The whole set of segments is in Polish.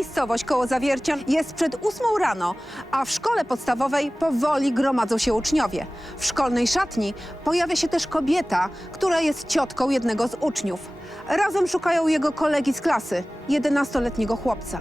miejscowość koło Zawiercia jest przed ósmą rano, a w szkole podstawowej powoli gromadzą się uczniowie. W szkolnej szatni pojawia się też kobieta, która jest ciotką jednego z uczniów. Razem szukają jego kolegi z klasy, 11-letniego chłopca.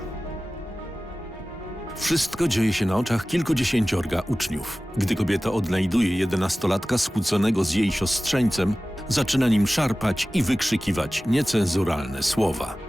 Wszystko dzieje się na oczach kilkudziesięciorga uczniów. Gdy kobieta odnajduje jedenastolatka skłóconego z jej siostrzeńcem, zaczyna nim szarpać i wykrzykiwać niecenzuralne słowa.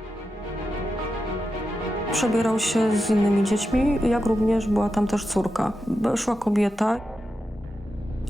Przebierał się z innymi dziećmi, jak również była tam też córka. Szła kobieta,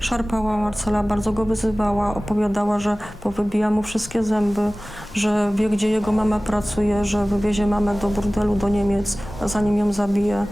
szarpała Marcela, bardzo go wyzywała, opowiadała, że powybija mu wszystkie zęby, że wie, gdzie jego mama pracuje, że wywiezie mamę do burdelu do Niemiec, zanim ją zabije.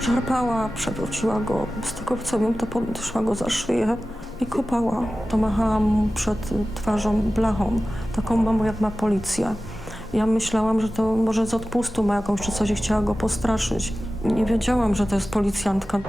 Szarpała, przewróciła go, z tego co wiem, to podeszła go za szyję i kopała. To machała mu przed twarzą blachą, taką mamą jak ma policja. Ja myślałam, że to może z odpustu ma jakąś czy coś i chciała go postraszyć. Nie wiedziałam, że to jest policjantka.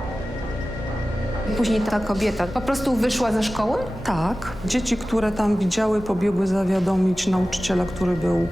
Później ta kobieta po prostu wyszła ze szkoły? Tak. Dzieci, które tam widziały, pobiegły zawiadomić nauczyciela, który był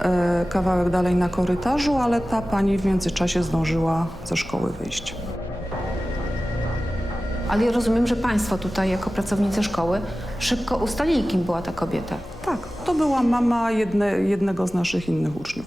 e, kawałek dalej na korytarzu, ale ta pani w międzyczasie zdążyła ze szkoły wyjść. Ale ja rozumiem, że Państwo tutaj, jako pracownicy szkoły, szybko ustalili, kim była ta kobieta. To była mama jedne, jednego z naszych innych uczniów.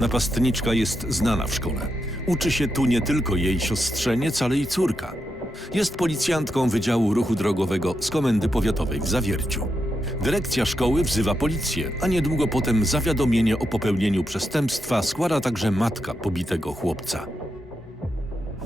Napastniczka jest znana w szkole. Uczy się tu nie tylko jej siostrzeniec, ale i córka. Jest policjantką Wydziału Ruchu Drogowego z Komendy Powiatowej w Zawierciu. Dyrekcja szkoły wzywa policję, a niedługo potem zawiadomienie o popełnieniu przestępstwa składa także matka pobitego chłopca.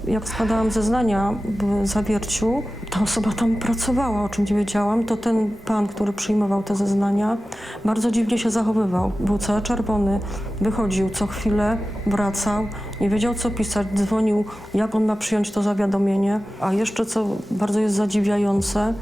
Jak składałam zeznania w Zawierciu, ta osoba tam pracowała, o czym nie wiedziałam, to ten pan, który przyjmował te zeznania, bardzo dziwnie się zachowywał. Był cały czerwony, wychodził co chwilę, wracał, nie wiedział co pisać, dzwonił, jak on ma przyjąć to zawiadomienie. A jeszcze co bardzo jest zadziwiające,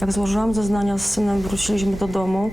jak złożyłam zeznania z synem, wróciliśmy do domu,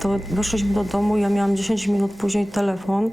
to weszliśmy do domu, ja miałam 10 minut później telefon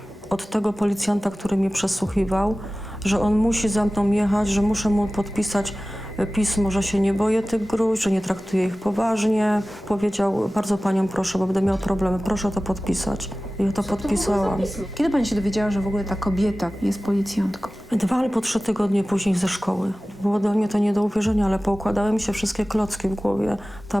od tego policjanta, który mnie przesłuchiwał, że on musi za mną jechać, że muszę mu podpisać e, pismo, że się nie boję tych gruźb, że nie traktuję ich poważnie. Powiedział, bardzo panią proszę, bo będę miał problemy, proszę to podpisać. I ja to podpisałam. Kiedy Pani się dowiedziała, że w ogóle ta kobieta jest policjantką? Dwa albo trzy tygodnie później ze szkoły. Było dla mnie to nie do uwierzenia, ale poukładały mi się wszystkie klocki w głowie. Ta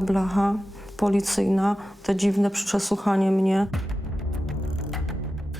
blacha policyjna, te dziwne przesłuchanie mnie.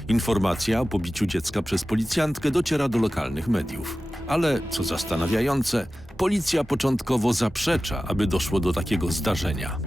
Informacja o pobiciu dziecka przez policjantkę dociera do lokalnych mediów. Ale, co zastanawiające, policja początkowo zaprzecza, aby doszło do takiego zdarzenia.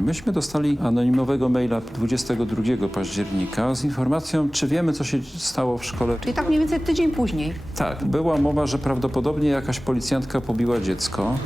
Myśmy dostali anonimowego maila 22 października z informacją, czy wiemy, co się stało w szkole. Czyli tak mniej więcej tydzień później. Tak, była mowa, że prawdopodobnie jakaś policjantka pobiła dziecko.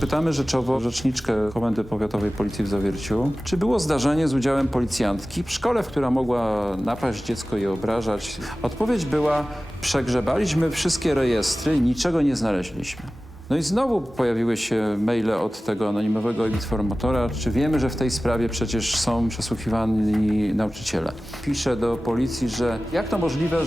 Pytamy rzeczowo rzeczniczkę Komendy Powiatowej Policji w Zawierciu, czy było zdarzenie z udziałem policjantki w szkole, w która mogła napaść dziecko i obrażać. Odpowiedź była, przegrzebaliśmy wszystkie rejestry niczego nie znaleźliśmy. No i znowu pojawiły się maile od tego anonimowego informatora, czy wiemy, że w tej sprawie przecież są przesłuchiwani nauczyciele. Pisze do policji, że jak to możliwe,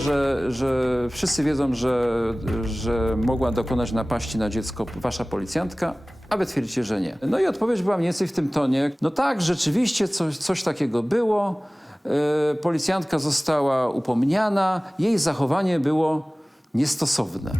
że, że wszyscy wiedzą, że, że mogła dokonać napaści na dziecko wasza policjantka, a wy twierdzicie, że nie. No i odpowiedź była mniej więcej w tym tonie. No tak, rzeczywiście coś, coś takiego było. Yy, policjantka została upomniana, jej zachowanie było niestosowne.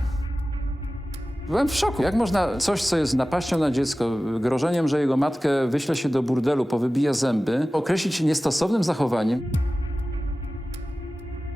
Byłem w szoku. Jak można coś, co jest napaścią na dziecko, grożeniem, że jego matkę wyśle się do burdelu, powybija zęby, określić niestosownym zachowaniem?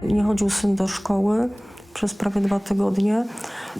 Nie chodził syn do szkoły przez prawie dwa tygodnie.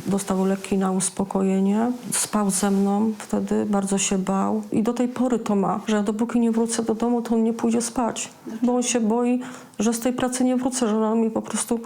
Dostał leki na uspokojenie. Spał ze mną wtedy, bardzo się bał. I do tej pory to ma, że dopóki nie wrócę do domu, to on nie pójdzie spać. Bo on się boi, że z tej pracy nie wrócę, że ona mi po prostu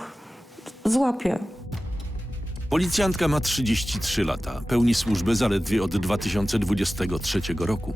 złapie. Policjantka ma 33 lata, pełni służbę zaledwie od 2023 roku.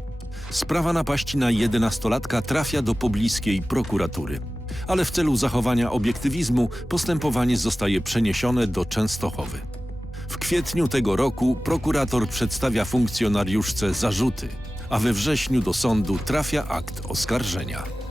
Sprawa napaści na 11-latka trafia do pobliskiej prokuratury. Ale w celu zachowania obiektywizmu postępowanie zostaje przeniesione do Częstochowy. W kwietniu tego roku prokurator przedstawia funkcjonariuszce zarzuty, a we wrześniu do sądu trafia akt oskarżenia.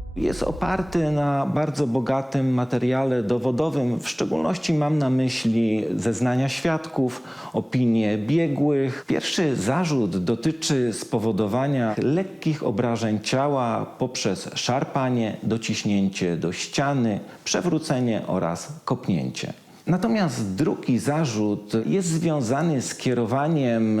Jest oparty na bardzo bogatym materiale dowodowym. W szczególności mam na myśli zeznania świadków, opinie biegłych. Pierwszy zarzut dotyczy spowodowania lekkich obrażeń ciała poprzez szarpanie, dociśnięcie do ściany, przewrócenie oraz kopnięcie. Natomiast drugi zarzut jest związany z kierowaniem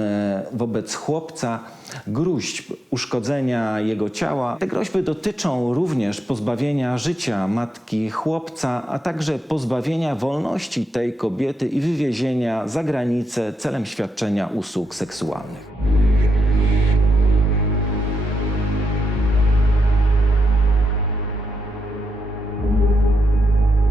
e, wobec chłopca gruźb uszkodzenia jego ciała. Te groźby dotyczą również pozbawienia życia matki chłopca, a także pozbawienia wolności tej kobiety i wywiezienia za granicę celem świadczenia usług seksualnych.